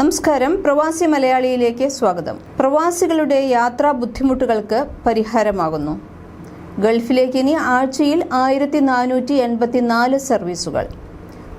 നമസ്കാരം. പ്രവാസി മലയാളിയിലേക്ക് സ്വാഗതം. പ്രവാസികളുടെ യാത്രാ ബുദ്ധിമുട്ടുകൾക്ക് പരിഹാരമാകുന്നു. ഗൾഫിലേക്ക് ഇനി ആഴ്ചയിൽ ആയിരത്തി നാനൂറ്റി എൺപത്തി നാല് സർവീസുകൾ.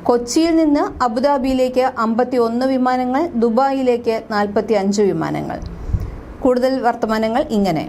കൊച്ചിയിൽ നിന്ന് അബുദാബിയിലേക്ക് അമ്പത്തി ഒന്ന് വിമാനങ്ങൾ ദുബായിലേക്ക് നാൽപ്പത്തി അഞ്ച് വിമാനങ്ങൾ. കൂടുതൽ വർത്തമാനങ്ങൾ ഇങ്ങനെ.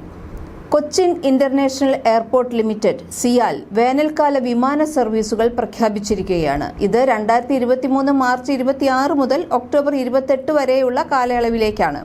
Cochin international airport limited CIAL വേനൽക്കാല വിമാന സർവീസുകൾ പ്രഖ്യാപിച്ചിരിക്കുകയാണ്. ഇത് രണ്ടായിരത്തി ഇരുപത്തിമൂന്ന് മാർച്ച് ഇരുപത്തിയാറ് മുതൽ ഒക്ടോബർ ഇരുപത്തെട്ട് വരെയുള്ള കാലയളവിലേക്കാണ്.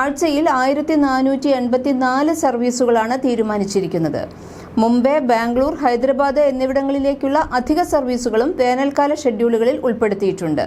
ആഴ്ചയിൽ ആയിരത്തി നാനൂറ്റി എൺപത്തി നാല് സർവീസുകളാണ് തീരുമാനിച്ചിരിക്കുന്നത്. മുംബൈ ബാംഗ്ലൂർ ഹൈദരാബാദ് എന്നിവിടങ്ങളിലേക്കുള്ള അധിക സർവീസുകളും വേനൽക്കാല ഷെഡ്യൂളുകളിൽ ഉൾപ്പെടുത്തിയിട്ടുണ്ട്.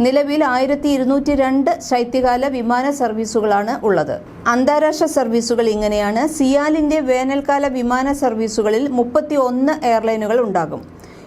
നിലവിൽ ആയിരത്തി ഇരുന്നൂറ്റി രണ്ട് ശൈത്യകാല വിമാന സർവീസുകളാണ് ഉള്ളത്. അന്താരാഷ്ട്ര സർവീസുകൾ ഇങ്ങനെയാണ്. സിയാലിന്റെ വേനൽക്കാല വിമാന സർവീസുകളിൽ മുപ്പത്തി ഒന്ന് എയർലൈനുകൾ ഉണ്ടാകും.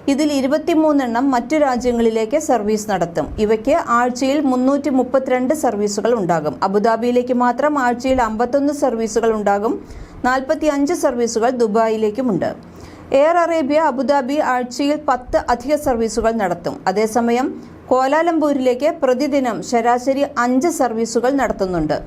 ഇതിൽ ഇരുപത്തിമൂന്നെണ്ണം മറ്റു രാജ്യങ്ങളിലേക്ക് സർവീസ് നടത്തും. ഇവയ്ക്ക് ആഴ്ചയിൽ മുന്നൂറ്റി മുപ്പത്തിരണ്ട് സർവീസുകൾ ഉണ്ടാകും. അബുദാബിയിലേക്ക് മാത്രം ആഴ്ചയിൽ അമ്പത്തൊന്ന് സർവീസുകൾ ഉണ്ടാകും. നാൽപ്പത്തി അഞ്ച് സർവീസുകൾ ദുബായിലേക്കുമുണ്ട്. എയർ അറേബ്യ അബുദാബി ആഴ്ചയിൽ പത്ത് അധിക സർവീസുകൾ നടത്തും. അതേസമയം കോലാലംപൂരിലേക്ക് പ്രതിദിനം ശരാശരി അഞ്ച് സർവീസുകൾ നടത്തുന്നുണ്ട്.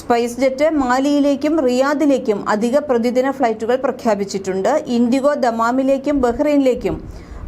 സ്പൈസ് ജെറ്റ് മാലിയിലേക്കും റിയാദിലേക്കും അധിക പ്രതിദിന ഫ്ലൈറ്റുകൾ പ്രഖ്യാപിച്ചിട്ടുണ്ട്. ഇൻഡിഗോ ദമാമിലേക്കും ബഹ്റൈനിലേക്കും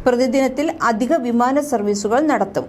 പ്രതിദിനത്തിൽ അധിക വിമാന സർവീസുകൾ നടത്തും.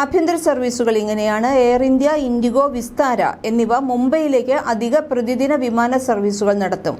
ആഭ്യന്തര സർവീസുകൾ ഇങ്ങനെയാണ്. എയർ ഇന്ത്യ ഇൻഡിഗോ വിസ്താര എന്നിവ മുംബൈയിലേക്ക് അധിക പ്രതിദിന വിമാന സർവീസുകൾ നടത്തും.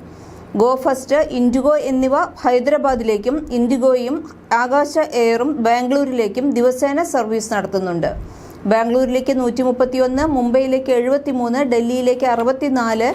ഗോ ഫസ്റ്റ് ഇൻഡിഗോ എന്നിവ ഹൈദരാബാദിലേക്കും ഇൻഡിഗോയും ആകാശ എയറും ബാംഗ്ലൂരിലേക്കും ദിവസേന സർവീസ് നടത്തുന്നുണ്ട്. ബാംഗ്ലൂരിലേക്ക് നൂറ്റി മുപ്പത്തിയൊന്ന് മുംബൈയിലേക്ക് എഴുപത്തിമൂന്ന് ഡൽഹിയിലേക്ക് അറുപത്തിനാല്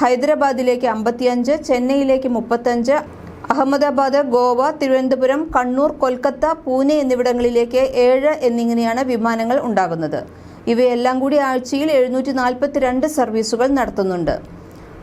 ഹൈദരാബാദിലേക്ക് അമ്പത്തിയഞ്ച് ചെന്നൈയിലേക്ക് മുപ്പത്തഞ്ച് അഹമ്മദാബാദ് ഗോവ തിരുവനന്തപുരം കണ്ണൂർ കൊൽക്കത്ത പൂനെ എന്നിവിടങ്ങളിലേക്ക് ഏഴ് എന്നിങ്ങനെയാണ് വിമാനങ്ങൾ ഉണ്ടാകുന്നത്. ഇവയെല്ലാം കൂടി ആഴ്ചയിൽ എഴുന്നൂറ്റി സർവീസുകൾ നടത്തുന്നുണ്ട്.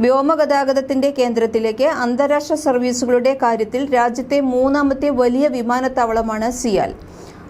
വ്യോമഗതാഗതത്തിന്റെ കേന്ദ്രത്തിലേക്ക് അന്താരാഷ്ട്ര സർവീസുകളുടെ കാര്യത്തിൽ രാജ്യത്തെ മൂന്നാമത്തെ വലിയ വിമാനത്താവളമാണ് സിയാൽ.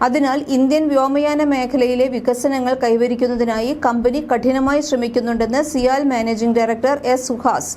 അതിനാൽ ഇന്ത്യൻ വ്യോമയാന മേഖലയിലെ വികസനങ്ങൾ കൈവരിക്കുന്നതിനായി കമ്പനി കഠിനമായി ശ്രമിക്കുന്നുണ്ടെന്ന് CIAL managing director S Suhas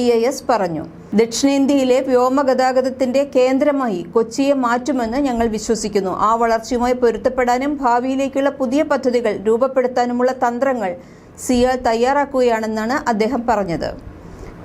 I A S പറഞ്ഞു. ദക്ഷിണേന്ത്യയിലെ വ്യോമഗതാഗതത്തിന്റെ കേന്ദ്രമായി കൊച്ചിയെ മാറ്റുമെന്ന് ഞങ്ങൾ വിശ്വസിക്കുന്നു. ആ വളർച്ചയുമായി പൊരുത്തപ്പെടാനും ഭാവിയിലേക്കുള്ള പുതിയ പദ്ധതികൾ രൂപപ്പെടുത്താനുമുള്ള തന്ത്രങ്ങൾ സിയാൽ തയ്യാറാക്കുകയാണെന്നാണ് അദ്ദേഹം പറഞ്ഞത്.